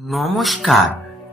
নমস্কার,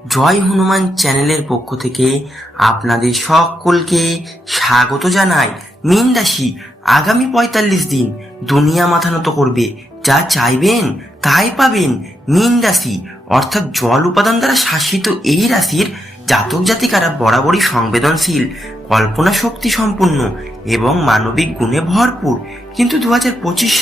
জয় হনুমান চ্যানেলের পক্ষ থেকে আপনাদের সকলকে স্বাগত জানাই। মীন রাশি, আগামী পঁয়তাল্লিশ দিন দুনিয়া মাথা নত করবে। যা চাইবেন তাই পাবেন মীন রাশি। অর্থাৎ জল উপাদান দ্বারা শাসিত এই রাশির জাতক জাতিকারা বরাবরই সংবেদনশীল, কল্পনা শক্তি সম্পন্ন এবং মানবিক গুণে ভরপুর। কিন্তু দু হাজার পঁচিশ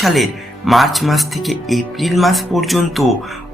সালের মার্চ মাস থেকে এপ্রিল মাস পর্যন্ত,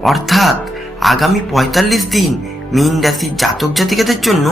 অর্থাৎ আগামী পঁয়তাল্লিশ দিন মীন রাশির জাতক জাতিকাদের জন্য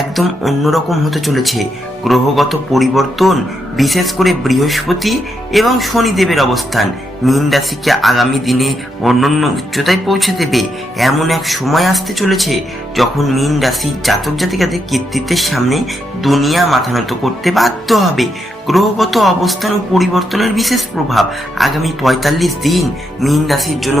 একদম অন্যরকম হতে চলেছে। গ্রহগত পরিবর্তন, বিশেষ করে বৃহস্পতি এবং শনিদেবের অবস্থান। মীন রাশিকে আগামী দিনে অন্যান্য উচ্চতায় পৌঁছে দেবে। এমন এক সময় আসতে চলেছে যখন মীন রাশির জাতক জাতিকাদের কৃতিত্বের সামনে দুনিয়া মাথা নত করতে বাধ্য হবে। গ্রহগত অবস্থান ও পরিবর্তনের বিশেষ প্রভাব আগামী পঁয়তাল্লিশ দিন মীন রাশির জন্য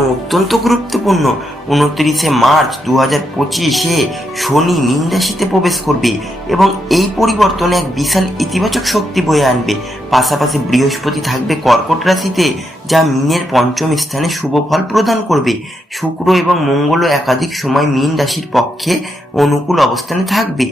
অত্যন্ত গুরুত্বপূর্ণ। উনত্রিশে মার্চ দু হাজার পঁচিশে শনি মীন রাশিতে প্রবেশ করবে এবং এই পরিবর্তন এক বিশাল ইতিবাচক শক্তি বয়ে আনবে। পাশাপাশি বৃহস্পতি থাকবে কর্কট রাশিতে যা মিনের পঞ্চম স্থানে শুভ ফল প্রদান করবে। শুক্র এবং মঙ্গল একাধিক সময় মিন রাশির পক্ষে অনুকূল অবস্থানে থাকবে।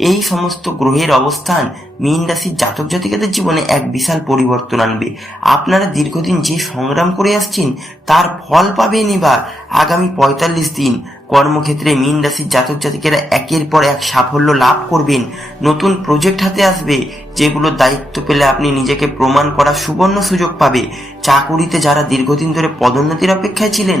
এই সমস্ত গ্রহের অবস্থান মীন রাশির জাতক জাতিকাদের জীবনে এক বিশাল পরিবর্তন আনবে। আপনারা দীর্ঘদিন যে সংগ্রাম করে আসছেন, তার ফল পাবেন এবার। আগামী পঁয়তাল্লিশ দিন কর্মক্ষেত্রে মীন রাশির জাতক জাতিকেরা একের পর এক সাফল্য লাভ করবেন। নতুন প্রজেক্ট হাতে আসবে যেগুলোর দায়িত্ব পেলে আপনি নিজেকে প্রমাণ করার সুবর্ণ সুযোগ পাবে। চাকুরিতে যারা দীর্ঘদিন ধরে পদোন্নতির অপেক্ষায় ছিলেন,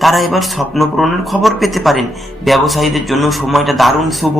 তারা এবার স্বপ্ন পূরণের খবর পেতে পারেন। ব্যবসায়ীদের জন্য সময়টা দারুণ শুভ।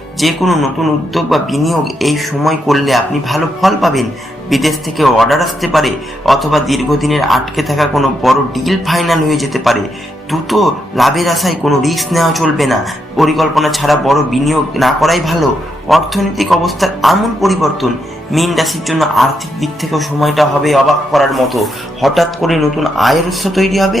যে কোনো নতুন উদ্যোগ বা বিনিয়োগ এই সময় করলে আপনি ভালো ফল পাবেন। বিদেশ থেকে অর্ডার আসতে পারে, অথবা দীর্ঘদিনের আটকে থাকা কোনো বড় ডিল ফাইনাল হয়ে যেতে পারে। দ্রুত লাভের আশায় কোনো রিস্ক নেওয়া চলবে না। পরিকল্পনা ছাড়া বড় বিনিয়োগ না করাই ভালো। অর্থনৈতিক অবস্থার আমূল পরিবর্তন, মীন রাশির জন্য আর্থিক দিক থেকেও সময়টা হবে অবাক করার মতো। হঠাৎ করে নতুন আয়ের উৎস তৈরি হবে।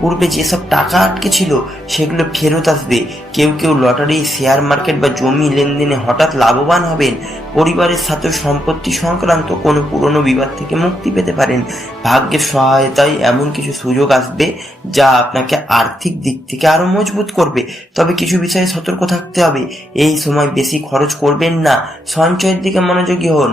পূর্বে যেসব টাকা আটকে ছিল সেগুলো ফেরত আসবে। কেউ কেউ লটারি, শেয়ার মার্কেট বা জমি লেনদেনে হঠাৎ লাভবান হবেন। পরিবারের সাথে সম্পত্তি সংক্রান্ত কোনো পুরনো বিবাদ থেকে মুক্তি পেতে পারেন। ভাগ্যের সহায়তায় এমন কিছু সুযোগ আসবে যা আপনাকে আর্থিক দিক থেকে আরও মজবুত করবে। তবে কিছু বিষয়ে সতর্ক থাকতে হবে। এই সময় বেশি খরচ করবেন না। সঞ্চয়ের দিকে মনোযোগী হন,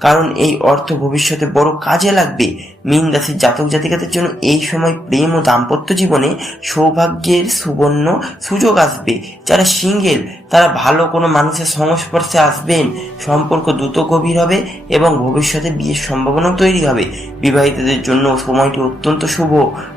কারণ এই অর্থ ভবিষ্যতে বড় কাজে লাগবে। মীন রাশির জাতক জাতিকাদের জন্য এই সময় প্রেম ও দাম্পত্য জীবনে সৌভাগ্যের সুবর্ণ সুযোগ আসবে। যারা সিঙ্গেল তারা ভালো কোনো মানুষের সংস্পর্শে আসবেন। সম্পর্ক দ্রুত গভীর হবে এবং ভবিষ্যতে বিয়ের সম্ভাবনাও তৈরি হবে। বিবাহিতদের জন্য সময়টি অত্যন্ত শুভ।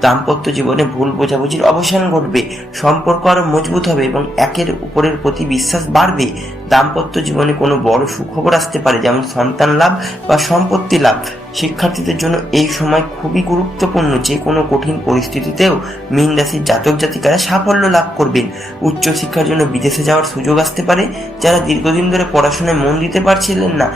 দাম্পত্য জীবনে ভুল বোঝাবুঝির অবসান ঘটবে। সম্পর্ক আরও মজবুত হবে এবং একের উপরের প্রতি বিশ্বাস বাড়বে। দাম্পত্য জীবনে কোনো বড় সুখবর আসতে পারে, যেমন সন্তান লাভ বা সম্পত্তি লাভ। শিক্ষার্থীদের জন্য এই সময় খুবই গুরুত্বপূর্ণ যে কোনো কঠিন পরিস্থিতিতেও মীন রাশির জাতক জাতিকারা সাফল্য লাভ করবেন। উচ্চশিক্ষার জন্য বিদেশে যাওয়ার সুযোগ আসতে পারে। যারা দীর্ঘদিন ধরে পড়াশোনায় মন দিতে পারছিলেন না,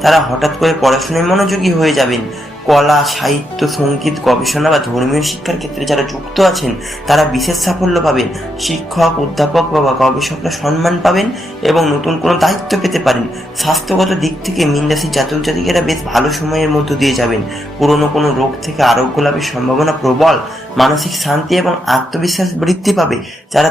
তারা হঠাৎ করে পড়াশোনায় মনোযোগী হয়ে যাবেন। কলা, সাহিত্য, সংগীত, গবেষণা বা ধর্মীয় শিক্ষার ক্ষেত্রে যারা যুক্ত আছেন, তারা বিশেষ সাফল্য পাবেন। শিক্ষক, অধ্যাপক বা গবেষকরা সম্মান পাবেন এবং নতুন কোনো দায়িত্ব পেতে পারেন। স্বাস্থ্যগত দিক থেকে মীন রাশির জাতক জাতিকেরা বেশ ভালো সময়ের মধ্য দিয়ে যাবেন। পুরনো কোনো রোগ থেকে আরোগ্য লাভের সম্ভাবনা প্রবল। মানসিক শান্তি এবং আত্মবিশ্বাস বৃদ্ধি পাবে। যারা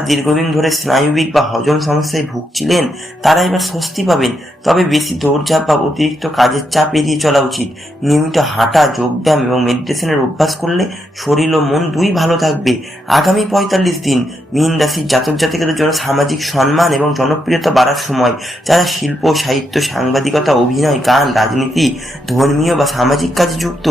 দীর্ঘদিন ধরে স্নায়ুবিক বা হজম সমস্যায় ভুগছিলেন, তারা এবার স্বস্তি পাবেন। তবে বেশি দৌড়ঝাঁপ বা অতিরিক্ত কাজের চাপ এড়িয়ে চলা উচিত। নিয়মিত হাঁটা যোগব্যায়াম এবং মেডিটেশনের অভ্যাস করলে শরীর ও মন দুই ভালো থাকবে। আগামী পঁয়তাল্লিশ দিন মীন রাশির জাতক জাতিকাদের জন্য সামাজিক সম্মান এবং জনপ্রিয়তা বাড়ার সময় যারা শিল্প, সাহিত্য, সাংবাদিকতা, অভিনয়, গান, রাজনীতি, ধর্মীয় বা সামাজিক কাজে যুক্ত,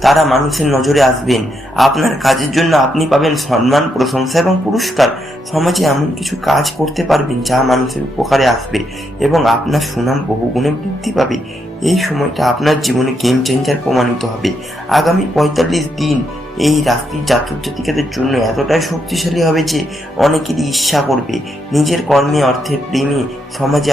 তারা মানুষের নজরে আসবেন। আপনার কাজের জন্য আপনি পাবেন সম্মান, প্রশংসা এবং পুরস্কার। সমাজে এমন কিছু কাজ করতে পারবেন যা মানুষের উপকারে আসবে এবং আপনার সুনাম বহুগুণে বৃদ্ধি পাবে। এই সময়টা আপনার জীবনে গেম চেঞ্জার প্রমাণিত হবে। আগামী পঁয়তাল্লিশ দিন এই রাশির জাতক জাতিকাদের জন্য এতটাই শক্তিশালী হবে যে অনেকেরই ঈর্ষা করবে। নিজের কর্মে অর্থের প্রেমে সমাজে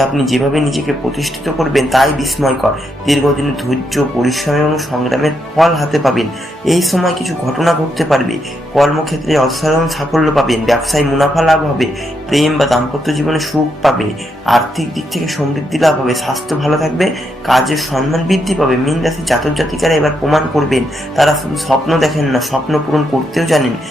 আপনি যেভাবে নিজেকে প্রতিষ্ঠিত করবেন তাই বিস্ময়কর দীর্ঘদিনের ধৈর্য, পরিশ্রম এবং সংগ্রামের ফল হাতে পাবেন। এই সময় কিছু ঘটনা ঘটতে পারবে। কর্মক্ষেত্রে অসাধারণ সাফল্য পাবেন। ব্যবসায় মুনাফা লাভ হবে। প্রেম বা দাম্পত্য জীবনে সুখ পাবে। আর্থিক দিক থেকে সমৃদ্ধি লাভ হবে। স্বাস্থ্য ভালো থাকবে। কাজের সম্মান বৃদ্ধি পাবে। মীন রাশির জাতক জাতিকারা এবার প্রমাণ করবেন। তারা শুধু স্বপ্ন দেখেন না স্বপ্ন পূরণ করতেও জানেন,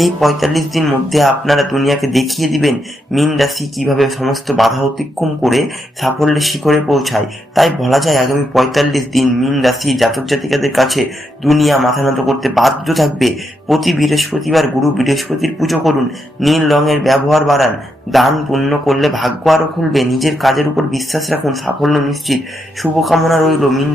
এই পঁয়তাল্লিশ দিন মধ্যে আপনারা দুনিয়াকে দেখিয়ে দিবেন মিন রাশি কীভাবে সমস্ত বাধা অতিক্রম করে সাফল্যের শিখরে পৌঁছায়। তাই বলা যায়, আগামী পঁয়তাল্লিশ দিন মিন রাশি জাতক জাতিকাদের কাছে দুনিয়া মাথা নত করতে বাধ্য থাকবে। প্রতি বৃহস্পতিবার গুরু বৃহস্পতির পুজো করুন। নীল রঙের ব্যবহার বাড়ান। দান পুণ্য করলে ভাগ্য আরও খুলবে। নিজের কাজের উপর বিশ্বাস রাখুন, সাফল্য নিশ্চিত। শুভকামনা রইল মিন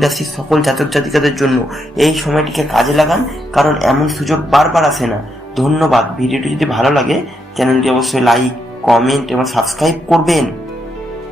রাশির সকল জাতক জাতিকাদের জন্য। এই সময়টিকে কাজে লাগান, কারণ এমন সুযোগ বারবার আসে না। ধন্যবাদ। ভিডিওটি যদি ভালো লাগে, চ্যানেলটি অবশ্যই লাইক, কমেন্ট এবং সাবস্ক্রাইব করবেন।